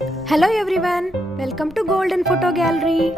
Hello everyone, welcome to Golden Photo Gallery.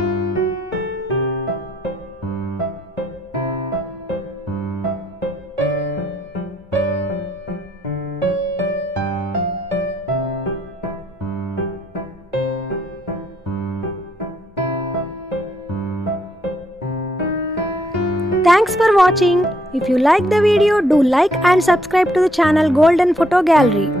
Thanks for watching. If you like the video, do like and subscribe to the channel Golden Photo Gallery.